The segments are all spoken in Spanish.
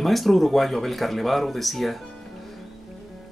El maestro uruguayo Abel Carlevaro decía,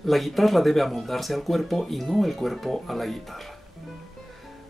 la guitarra debe amoldarse al cuerpo y no el cuerpo a la guitarra.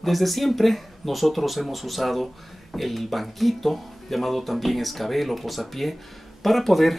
Desde siempre nosotros hemos usado el banquito, llamado también escabel o posapié, para poder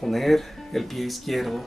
poner el pie izquierdo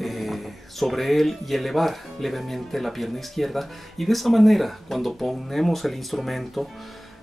eh, sobre él y elevar levemente la pierna izquierda y de esa manera cuando ponemos el instrumento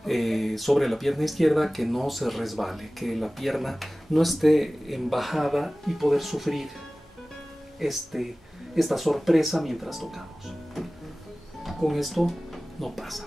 eh, sobre la pierna izquierda que no se resbale, que la pierna no esté en bajada y poder sufrir este, esta sorpresa mientras tocamos. Con esto no pasa.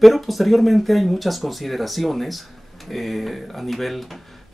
Pero posteriormente hay muchas consideraciones eh, a nivel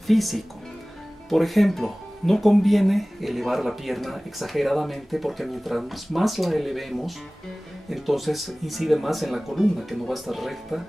físico. Por ejemplo, no conviene elevar la pierna exageradamente porque mientras más la elevemos, entonces incide más en la columna que no va a estar recta,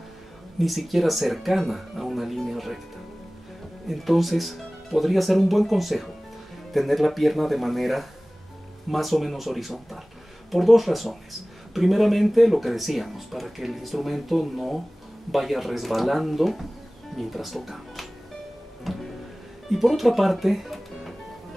ni siquiera cercana a una línea recta. Entonces, podría ser un buen consejo tener la pierna de manera más o menos horizontal, por dos razones. Primeramente, lo que decíamos, para que el instrumento no vaya resbalando mientras tocamos. Y por otra parte,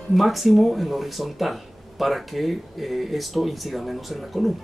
máximo en lo horizontal, para que eh, esto incida menos en la columna.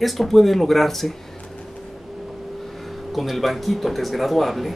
Esto puede lograrse con el banquito que es graduable,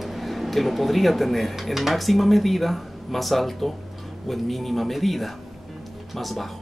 que lo podría tener en máxima medida más alto o en mínima medida más bajo.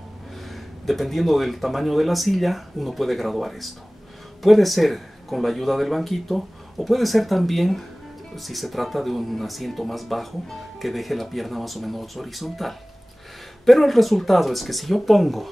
Dependiendo del tamaño de la silla, uno puede graduar esto. Puede ser con la ayuda del banquito o puede ser también si se trata de un asiento más bajo que deje la pierna más o menos horizontal. Pero el resultado es que si yo pongo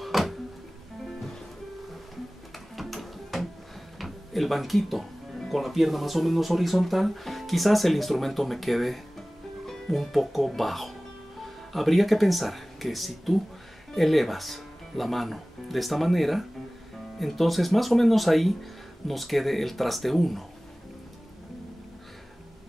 el banquito con la pierna más o menos horizontal, quizás el instrumento me quede un poco bajo. Habría que pensar que si tú elevas la mano de esta manera, entonces más o menos ahí nos quede el traste 1.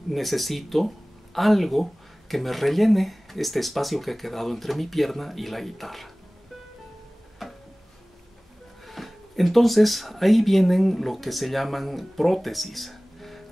Necesito algo que me rellene este espacio que ha quedado entre mi pierna y la guitarra. Entonces ahí vienen lo que se llaman prótesis,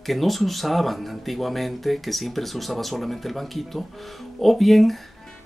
que no se usaban antiguamente, que siempre se usaba solamente el banquito, o bien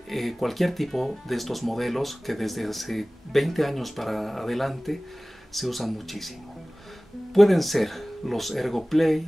eh, cualquier tipo de estos modelos que desde hace 20 años para adelante se usan muchísimo. Pueden ser los Ergoplay,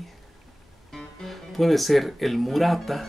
puede ser el Murata,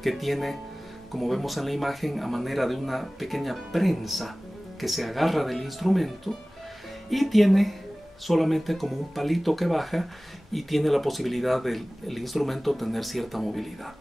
que tiene como vemos en la imagen, a manera de una pequeña prensa que se agarra del instrumento y tiene solamente como un palito que baja y tiene la posibilidad del instrumento tener cierta movilidad.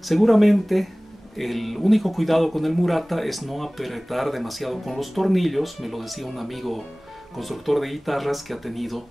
Seguramente el único cuidado con el Murata es no apretar demasiado con los tornillos, me lo decía un amigo constructor de guitarras que ha tenido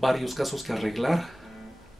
varios casos que arreglar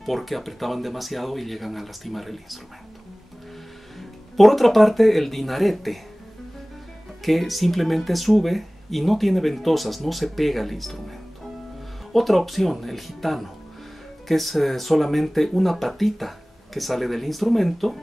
porque apretaban demasiado y llegan a lastimar el instrumento. Por otra parte, el dinarete, que simplemente sube y no tiene ventosas, no se pega al instrumento. Otra opción, el gitano, que es eh, solamente una patita que sale del instrumento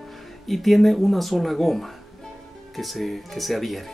y tiene una sola goma que se, que se adhiere.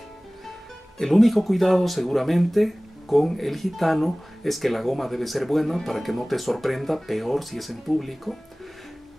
El único cuidado seguramente con el gitano es que la goma debe ser buena para que no te sorprenda, peor si es en público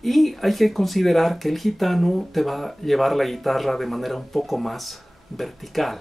y hay que considerar que el gitano te va a llevar la guitarra de manera un poco más vertical.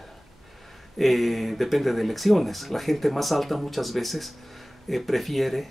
Eh, depende de elecciones. La gente más alta muchas veces eh, prefiere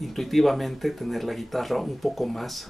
intuitivamente tener la guitarra un poco más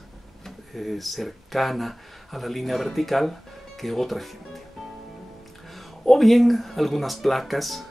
eh, cercana a la línea vertical que otra gente. O bien algunas placas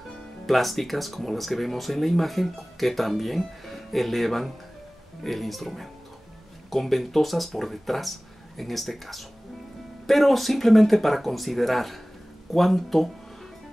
plásticas como las que vemos en la imagen que también elevan el instrumento con ventosas por detrás en este caso. Pero simplemente para considerar cuánto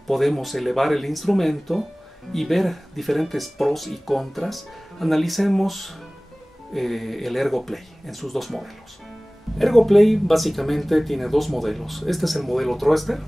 podemos elevar el instrumento y ver diferentes pros y contras, analicemos eh, el ErgoPlay en sus dos modelos. ErgoPlay básicamente tiene dos modelos. Este es el modelo Thruster.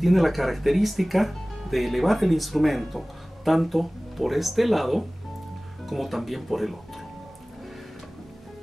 Tiene la característica de elevar el instrumento tanto por este lado como también por el otro.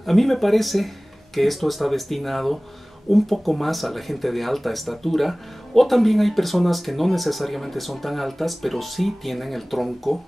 A mí me parece que esto está destinado un poco más a la gente de alta estatura o también hay personas que no necesariamente son tan altas pero sí tienen el tronco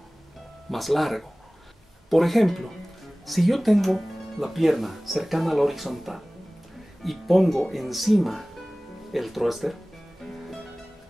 más largo. Por ejemplo, si yo tengo la pierna cercana a la horizontal y pongo encima el thruster,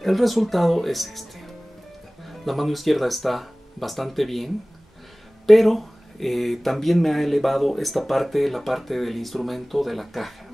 el resultado es este. La mano izquierda está bastante bien, pero eh, también me ha elevado esta parte, la parte del instrumento de la caja.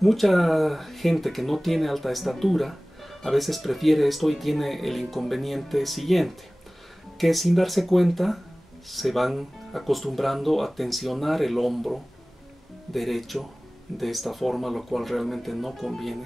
Mucha gente que no tiene alta estatura a veces prefiere esto y tiene el inconveniente siguiente, que sin darse cuenta se van acostumbrando a tensionar el hombro derecho de esta forma, lo cual realmente no conviene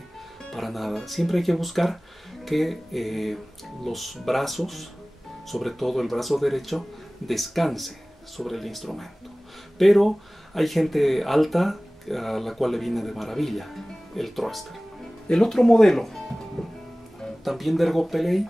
para nada. Siempre hay que buscar que eh, los brazos, sobre todo el brazo derecho, descanse sobre el instrumento. Pero hay gente alta a la cual le viene de maravilla el thruster. El otro modelo, también de Ergo Peley,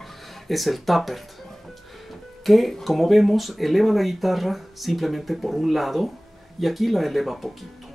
es el Tappert, que como vemos eleva la guitarra simplemente por un lado y aquí la eleva poquito.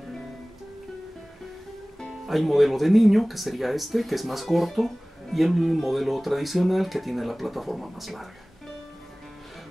Hay modelo de niño, que sería este, que es más corto, y el modelo tradicional, que tiene la plataforma más larga.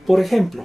Por ejemplo,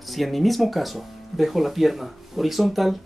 si en mi mismo caso dejo la pierna horizontal,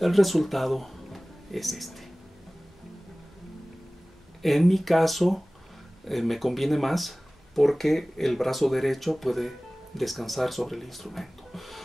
el resultado es este. En mi caso eh, me conviene más porque el brazo derecho puede descansar sobre el instrumento.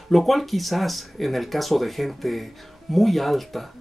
Lo cual quizás en el caso de gente muy alta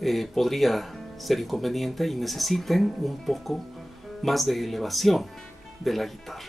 eh, podría ser inconveniente y necesiten un poco más de elevación de la guitarra.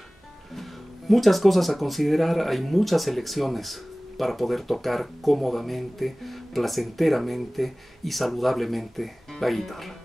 Muchas cosas a considerar, hay muchas elecciones para poder tocar cómodamente, placenteramente y saludablemente la guitarra.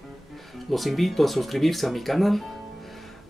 Los invito a suscribirse a mi canal,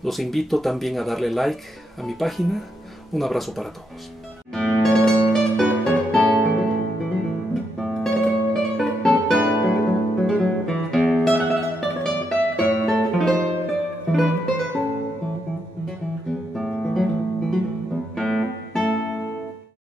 los invito también a darle like a mi página. Un abrazo para todos.